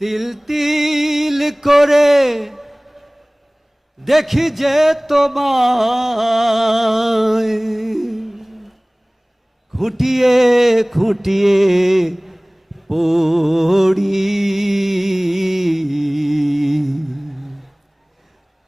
তিল তিল করে দেখি যে তোমায়। খুঁটিয়ে খুঁটিয়ে পড়ি।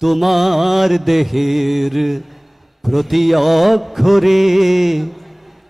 তোমার দেহের প্রতি অক্ষরে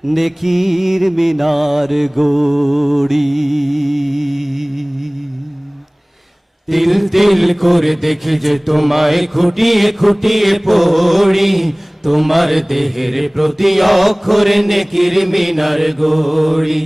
নেকির মিনার গড়ি। তিল তিল করে দেখি যে তোমায় খুটিয়ে খুটিয়ে পড়ি। তোমার দেহের প্রতি অক্ষরে নেকির মিনার গড়ি।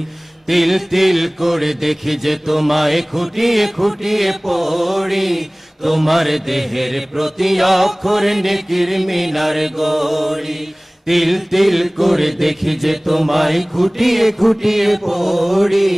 তিল তিল করে দেখি যে তোমায় খুটিয়ে খুটিয়ে পড়ি। তোমার দেহের প্রতি অক্ষরে নেকির মিনার গড়ি। তিল তিল করে দেখি যে তোমায় খুটিয়ে খুটিয়ে পড়ি।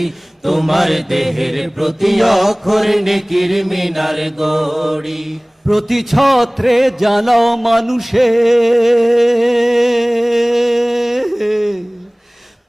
তোমার দেহের প্রতি অক্ষরে নেকির মিনার গড়ি। প্রতি ছত্রে জানাও মানুষে।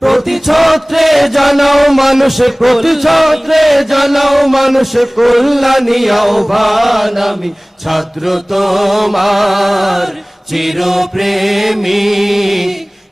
প্রতি ছত্রে জানাও মানুষ প্রতি ছত্রে জানাও মানুষ কল্যাণী আহ্বান আমি ছাত্র তোমার চিরপ্রেমী।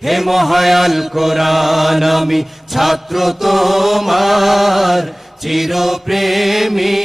হে মহায়াল কোরআন, আমি ছাত্র তোমার চিরপ্রেমী।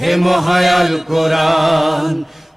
হে মহায়াল কোরআন,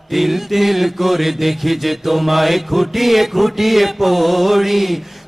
তিল তিল করে দেখি যে তোমায় খুটিয়ে খুটিয়ে পড়ি।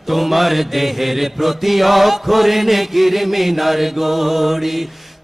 তোমার দেহের প্রতি অক্ষরে নেকির মিনার গড়ি।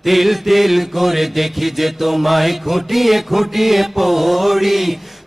তিল তিল করে দেখি যে তোমায় খুটিয়ে খুটিয়ে পড়ি।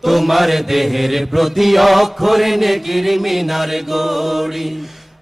তোমার দেহের প্রতি অক্ষরে নেকির মিনার গড়ি।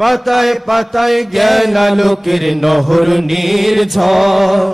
পাতায় পাতায় জ্ঞান আলোকের নহর নির্ঝর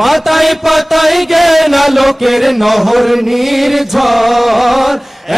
পাতায় পাতায় জ্ঞান আলোকের নহর নির্ঝর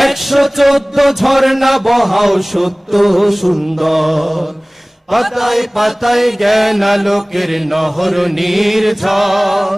একশো চোদ্দ ঝর্ণা বহাও সত্য সুন্দর। পাতায় পাতায় জ্ঞান আলোকের নহর নির্ঝর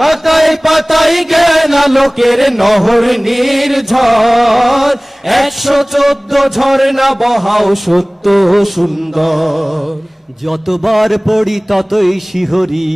পাতায় পাতায় জ্ঞান আলোকের নহর নির্ঝর। একশো চোদ্দ ঝর্ণা বহাও সত্য সুন্দর। যতবার পড়ি ততই শিহরি।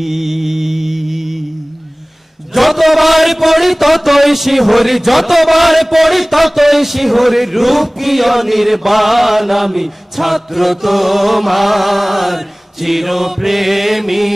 যতবার পড়ি ততই শিহরি যতবার পড়ি ততই শিহরি রূপীয় নির্বাণ আমি ছাত্র তোমার চিরপ্রেমী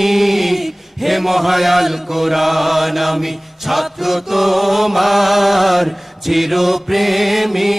হে মহায়াল কোরআন, আমি ছাত্র তোমার চিরপ্রেমী।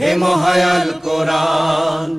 হে মহায়াল কোরআন,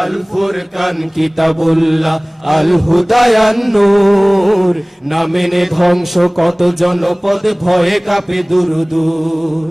আল ফুরকান কিতাবুল্লাহ, আল হুদায়ান নূর। নামেনে ধ্বংস, কত জনপদ ভয়ে কাপে দুরুদূর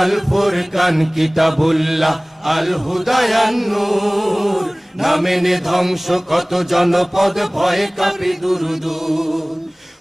আল ফুরকান কিতাবুল্লাহ, আল হুদায়ান নূর। নামেনে ধ্বংস, কত জনপদ ভয়ে কাপে দুরুদূর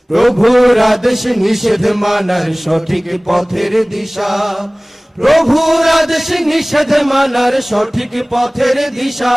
প্রভুর আদেশ নিষেধ মানার সঠিক পথের দিশা। প্রভুর আদেশ নিষেধ মানার সঠিক পথের দিশা।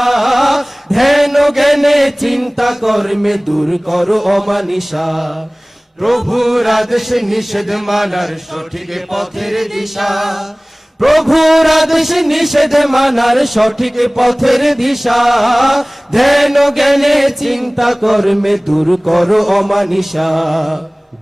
ধ্যান জ্ঞানে চিন্তা কর্মে দূর করো অমানিসা প্রভুর আদেশ নিষেধ মানার সঠিক পথের দিশা। প্রভুর আদেশ নিষেধ মানার সঠিক পথের দিশা। ধ্যান জ্ঞানে চিন্তা কর্মে দূর করো অমানিসা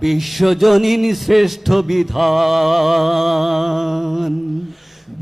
বিশ্বজনীন শ্রেষ্ঠ বিধান।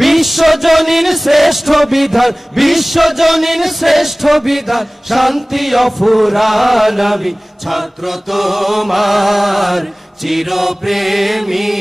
বিশ্বজনীন শ্রেষ্ঠ বিধান বিশ্বজনীন শ্রেষ্ঠ বিধান। শান্তি অফুরান আমি ছাত্র তোমার চিরপ্রেমী।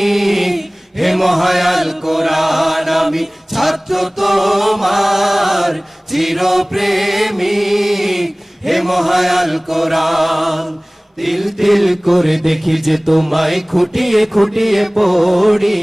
হে মহায়াল কোরআন, আমি ছাত্র তোমার চিরপ্রেমী। হে মহায়াল কোরআন, তিল তিল করে দেখি যে তোমায় খুটিয়ে খুটিয়ে পড়ি।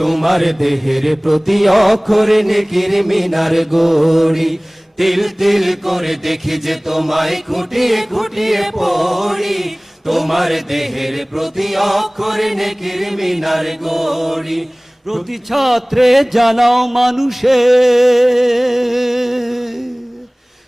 তোমার দেহের প্রতি অক্ষরে নেকির মিনার গড়ি। তিল তিল করে দেখি যে তোমায় খুঁটিয়ে খুঁটিয়ে পড়ি। তোমার দেহের প্রতি অক্ষরে নেকির মিনার গড়ি। প্রতি ছাত্রে জানাও মানুষে।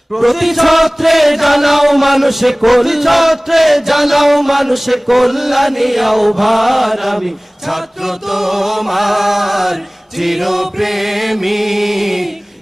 প্রতি ছত্রে জানাও মানুষে কোল, ছত্রে জানাও মানুষে কল্যাণী আহ্বান আমি। ছাত্র তোমার চিরপ্রেমী।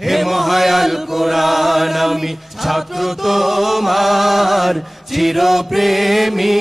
হে মহায়াল কোরআন, আমি ছাত্র তোমার চিরপ্রেমী।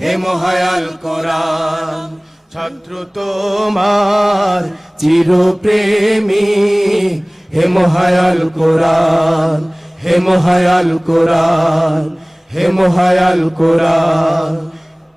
হে মহায়াল কোরআন, ছাত্র তোমার চিরপ্রেমী। হে মহায়াল কোরআন, হে মহায়াল কোরআন, হে মহায়াল কোরআন।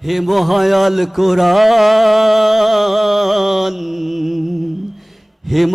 হে মহায়াল কোরআন। هي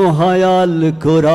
القرآن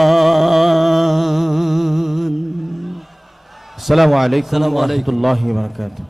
السلام عليكم ورحمة الله وبركاته